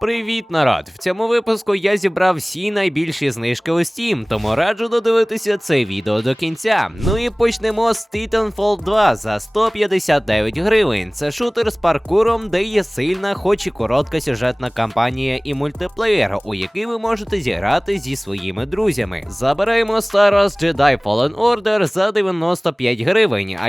Привіт, народ! В цьому випуску я зібрав всі найбільші знижки у Steam, тому раджу додивитися це відео до кінця. Ну і почнемо з Titanfall 2 за 159 гривень. Це шутер з паркуром, де є сильна, хоч і коротка сюжетна кампанія і мультиплеєр, у який ви можете зіграти зі своїми друзями. Забираємо Star Wars Jedi Fallen Order за 95 гривень. А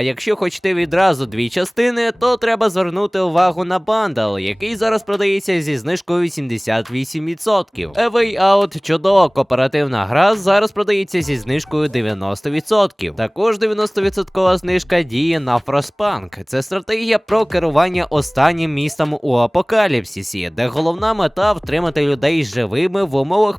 якщо хочете відразу дві частини, то треба звернути увагу на бандл, який зараз продається зі знижкою 78%. A Way Out чудова кооперативна гра зараз продається зі знижкою 90%. Також 90% знижка діє на Frostpunk. Це стратегія про керування останнім містом у апокаліпсисі, де головна мета втримати людей живими в умовах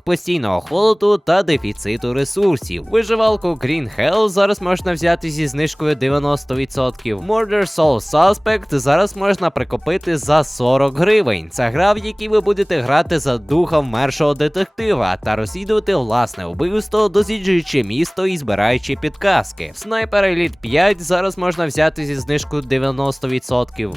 постійного холоду та дефіциту ресурсів. Виживалку Green Hell зараз можна взяти зі знижкою 90%. Murder Soul Suspect зараз можна прикупити за 40 гривень. Це гра, в якій ви будете грати за духа вмершого детектива та розслідувати власне вбивство, досліджуючи місто і збираючи підказки. Sniper Elite 5 зараз можна взяти зі знижкою 90%.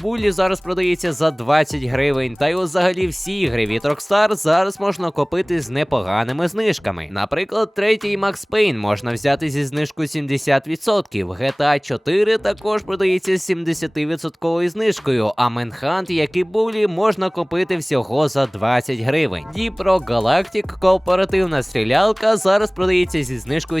Булі зараз продається за 20 гривень. Та й взагалі всі ігри від Rockstar зараз можна купити з непоганими знижками. Наприклад, третій Max Payne можна взяти зі знижкою 70%. GTA 4 також продається з 70% знижкою, а Manhunt, як і Булі, можна купити всього за 20 гривень. Rock Galactic кооперативна стрілялка зараз продається зі знижкою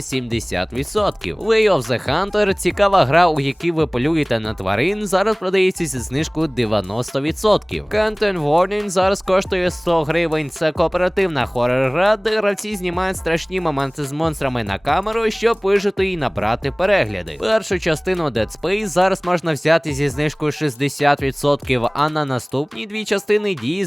70%. Way of the Hunter цікава гра, у якій ви полюєте на тварин, зараз продається зі знижкою 90%. Content Warning зараз коштує 100 гривень. Це кооперативна хоррор гра, де гравці знімають страшні моменти з монстрами на камеру, щоб вижити і набрати перегляди. Першу частину Dead Space зараз можна взяти зі знижкою 60%, а на наступні дві частини діє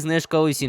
знижка у 70%.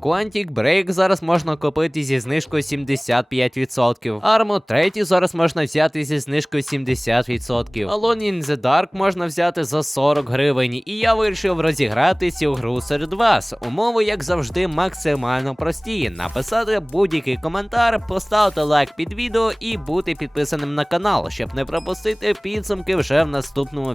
Quantic Break зараз можна купити зі знижкою 75%. Armo 3 зараз можна взяти зі знижкою 70%. Alone in the Dark можна взяти за 40 гривень. І я вирішив розіграти цю гру серед вас. Умови, як завжди, максимально прості. Написати будь-який коментар, поставити лайк під відео і бути підписаним на канал, щоб не пропустити підсумки вже в наступному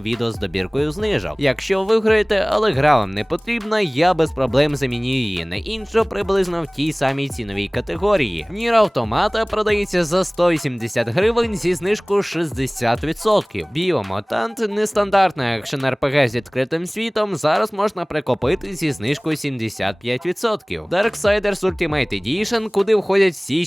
відео з добіркою знижок. Якщо виграєте, але гра вам не потрібна, я без проблем заміню її на іншу приблизно в тій самій ціновій категорії. Нір автомата продається за 180 гривень зі знижкою 60%. Біомотант нестандартна екшен РПГ з відкритим світом зараз можна прикупити зі знижкою 75%. Darksiders Ultimate Edition, куди входять всі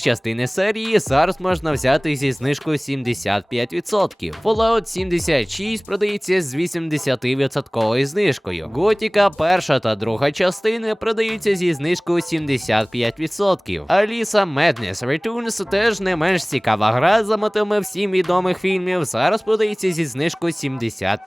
частини серії, зараз можна взяти зі знижкою 75%. Fallout 76 продається з 80% знижкою. Готіка перша та друга частини продаються зі знижкою 75%. Alisa Madness Returns теж не менш цікава гра за мотивами всім відомих фільмів. Зараз продається зі знижкою 75%.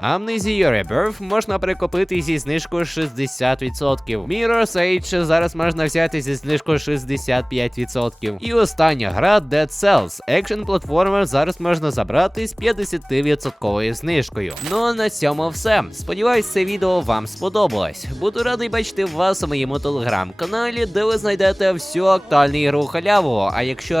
Amnesia Rebirth можна прикупити зі знижкою 60%. Mirror's Edge зараз можна взяти зі знижкою 65%. І остання гра Dead Cells. Екшн платформер зараз можна забрати з 50% знижкою. Ну а на цьому все. Сподіваюсь, це відео вам сподобалось. Буду радий бачити вас у моєму телеграм-каналі, де ви знайдете всю актуальну ігру халяву. А якщо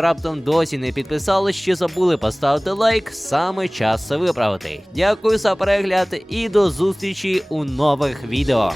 раптом досі не підписались чи забули поставити лайк, саме час це виправити. Дякую за перегляд і до зустрічі у нових відео.